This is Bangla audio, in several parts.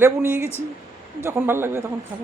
লেবু নিয়ে গেছি যখন ভালো লাগবে তখন খাব।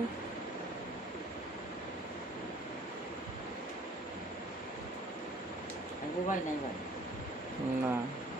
না।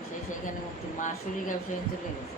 সে সেখানে তোর মা শরীর খারাপ সেখানে চলে গেছে।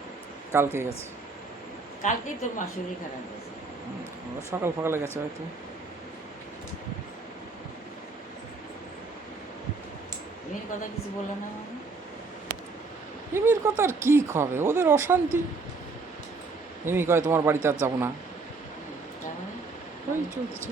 কালকে গেছে। কালকেই তোর মা শরীর খারাপ গেছে সকাল সকালে গেছে হয়তো। এমনি কথা কিছু বলল না এমির কথা আর কী খাবে? ওদের অশান্তি। এমি কয় তোমার বাড়িতে আর যাব না। ওই চলতেছে।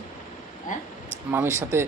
হ্যাঁ? মামির সাথে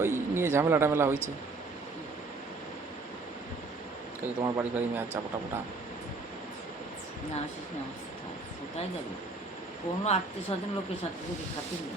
ওই নিয়ে ঝামেলা টামেলা হয়েছে তোমার বাড়ি বাড়ি মেয়ে আর যাব টাবো না। না আসিস না থাক, কোথায় যাবি? কোনো আত্মীয় স্বজন লোকের সাথে যদি খাতে নেই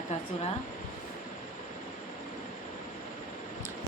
একা চোরা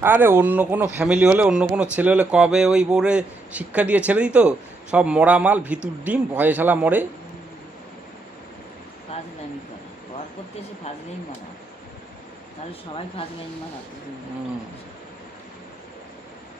আরে অন্য কোনো ফ্যামিলি হলে অন্য কোনো ছেলে হলে কবে ওই বোরে শিক্ষা দিয়ে ছেড়ে দিত? সব মরা মাল ভিতুর ডিম ভয়ে শালা মরে।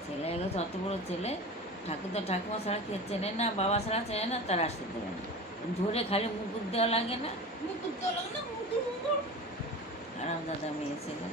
ছেলে অত বড় ছেলে ঠাকুর তো ঠাকুমা ছাড়া কে চেনে না বাবা ছাড়া চেনে না তারা আসতে দেবে না। ধরে খালি মুকুট দেওয়া লাগে না। মুকুট দেওয়া লাগে না মুকুট মুকুট আরাম দাদা মেয়ে ছেলে।